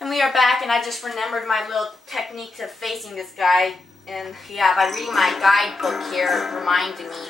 And we are back, and I just remembered my little technique of facing this guy. And yeah, by reading my guidebook here, it reminded me.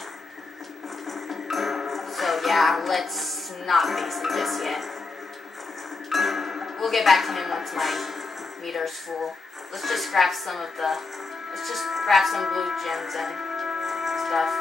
So yeah, let's not face him just yet. We'll get back to him once my meter's full. Let's just grab some of the, let's just grab some blue gems and stuff.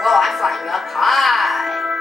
Whoa, I'm flying up high.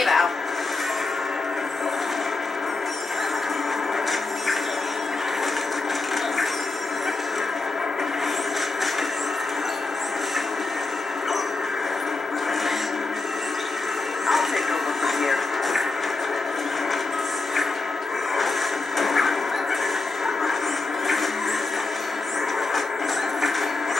Yeah,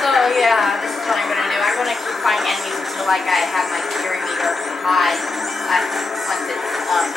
So yeah this is what I'm gonna do. I'm gonna keep finding enemies until like I have my meter. I, once it's up.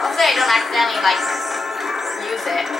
Hopefully I don't accidentally like use it.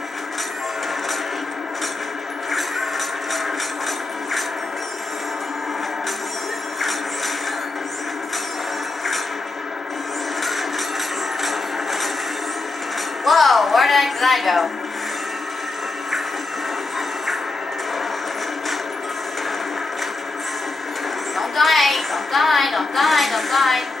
Die, don't die, don't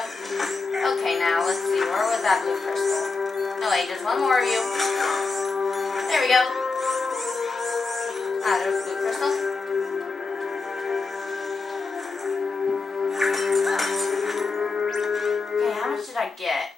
Okay, now let's see. Where was that blue crystal? No, wait, there's one more of you. There we go. Ah, there's blue crystal. Okay, how much did I get?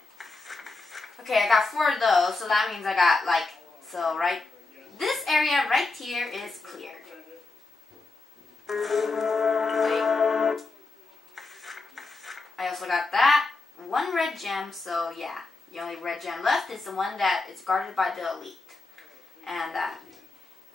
Okay, I got four of those, so that means I got like, so right, this area right here is cleared. I also got that. One red gem, so yeah. The only red gem left is the one that is guarded by the elite. And, uh,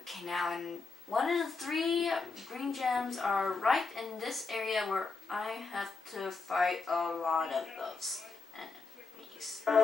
okay, now, and one of the three green gems are right in this area where I have to fight a lot of those enemies. Well, uh,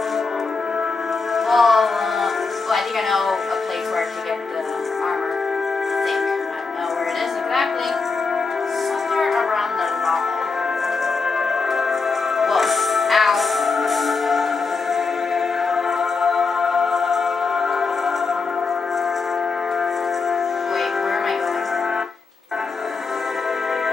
well, I think I know a place where I can get the armor. I think. I don't know where it is exactly.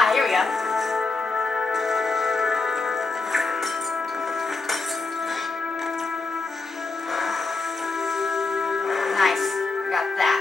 Ah, nice. Got that.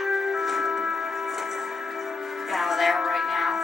Got there right now.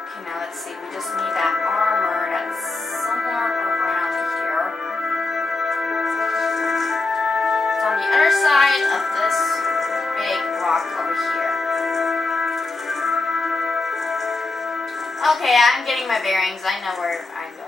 Okay, now let's see. We just need that armor that's somewhere around here. It's on the other side of this big rock over here. Okay, I'm getting my bearings. I know where I'm going.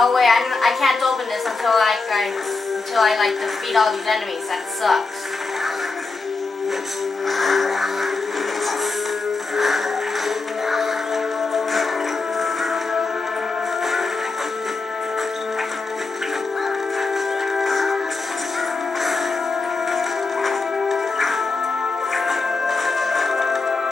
Oh wait, I, I can't open this until like I until I like defeat all these enemies. That sucks.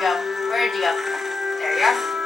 Go? Where'd you go? There you are.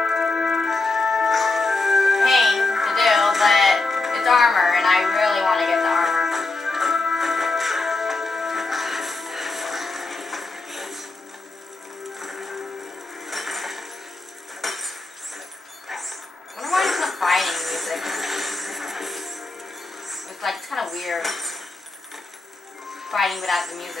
I'm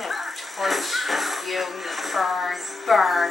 gonna torch you. I'm gonna burn, burn,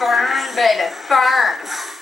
burn, baby, burn.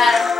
Got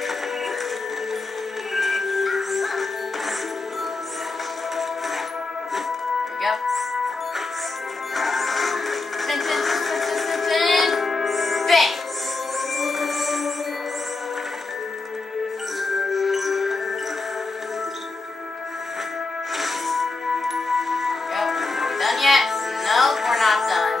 done yet? Nope, we're not done.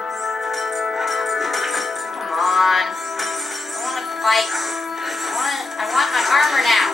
Come on. I want to fight. I want I want my armor now.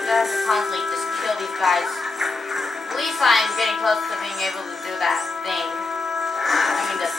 You have to constantly just kill these guys. At least I'm getting close to being able to do that thing. I mean the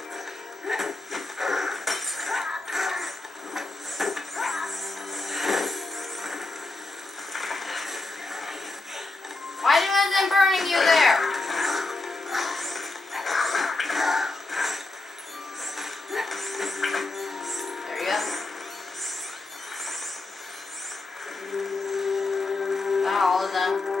all of them.